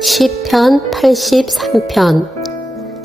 시편 83편.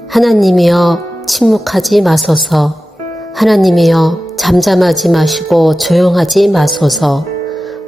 하나님이여 침묵하지 마소서. 하나님이여 잠잠하지 마시고 조용하지 마소서.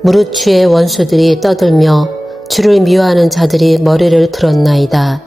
무릇 주의 원수들이 떠들며 주를 미워하는 자들이 머리를 들었나이다.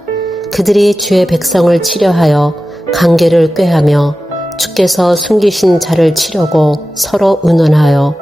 그들이 주의 백성을 치려하여 관계를 꾀하며 주께서 숨기신 자를 치려고 서로 의논하여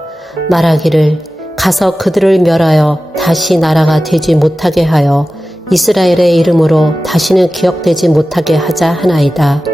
말하기를 가서 그들을 멸하여 다시 나라가 되지 못하게 하여 이스라엘의 이름으로 다시는 기억되지 못하게 하자 하나이다.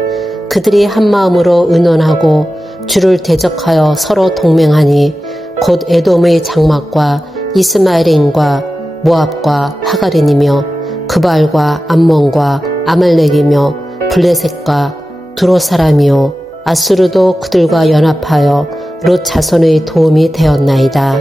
그들이 한 마음으로 의논하고 주를 대적하여 서로 동맹하니 곧 에돔의 장막과 이스마엘인과 모압과 하가린이며 그발과 암몬과 아말렉이며 블레셋과 두로 사람이요 아수르도 그들과 연합하여 롯 자손의 도움이 되었나이다.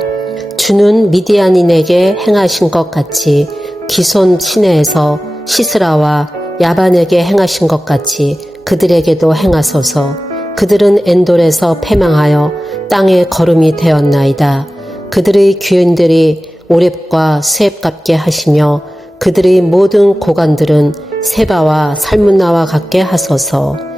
주는 미디안인에게 행하신 것 같이 기손 시내에서 시스라와 야반에게 행하신 것 같이 그들에게도 행하소서. 그들은 엔돌에서 패망하여 땅의 거름이 되었나이다. 그들의 귀인들이 오랩과 같게 하시며 그들의 모든 고관들은 세바와 살문나와 같게 하소서.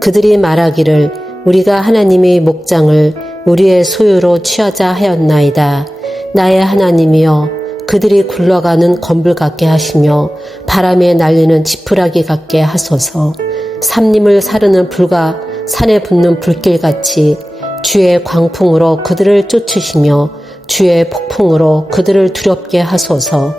그들이 말하기를 우리가 하나님의 목장을 우리의 소유로 취하자 하였나이다. 나의 하나님이여 그들이 굴러가는 건불 같게 하시며 바람에 날리는 지푸라기 같게 하소서. 삼림을 사르는 불과 산에 붙는 불길같이 주의 광풍으로 그들을 쫓으시며 주의 폭풍으로 그들을 두렵게 하소서.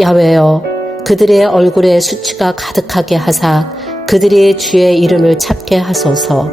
야외여 그들의 얼굴에 수치가 가득하게 하사 그들이 주의 이름을 찾게 하소서.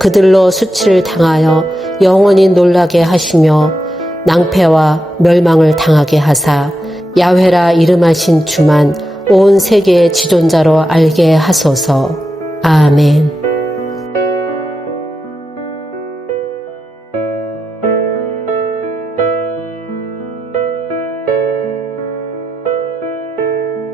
그들로 수치를 당하여 영원히 놀라게 하시며 낭패와 멸망을 당하게 하사 야훼라 이름하신 주만 온 세계의 지존자로 알게 하소서. 아멘.